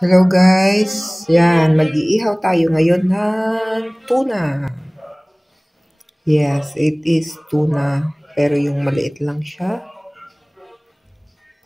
Hello guys, yan, mag-iihaw tayo ngayon ng tuna. Yes, it is tuna, pero yung maliit lang siya.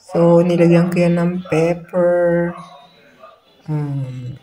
So, nilagyan ko yan ng pepper, um,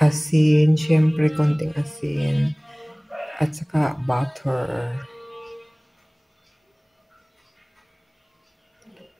asin, syempre konting asin, at saka butter.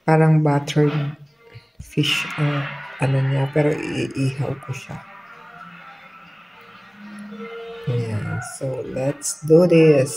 Parang buttered fish ang ano niya, pero iihaw ko siya. Ayan, so let's do this.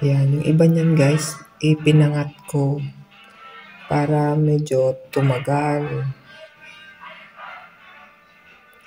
Yan, yung iba niyan guys, ipinangat ko para medyo tumagal.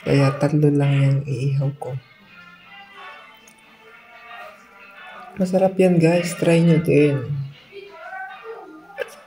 Kaya tatlo lang yung iihaw ko. Masarap yan guys, try nyo din.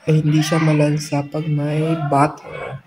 Ay, hindi siya malansa pag may butter.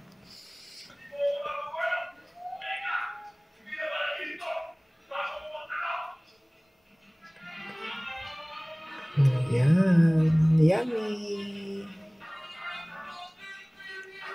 Ayan, yummy.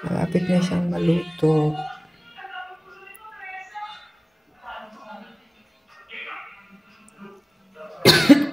Malapit na siyang maluto.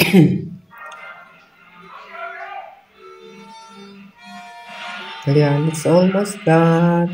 Ayan, it's almost done.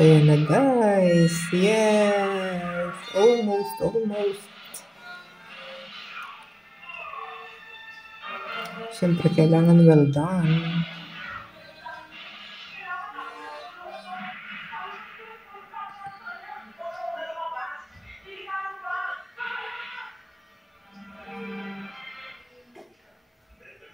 Na guys. Yes. Almost, almost. Siyempre, kailangan well done.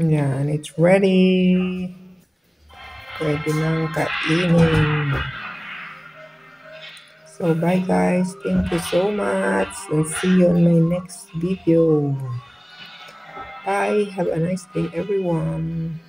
Yan, it's ready. Pwede nang kainin. So, bye guys. Thank you so much. And see you on my next video. Bye. Have a nice day, everyone.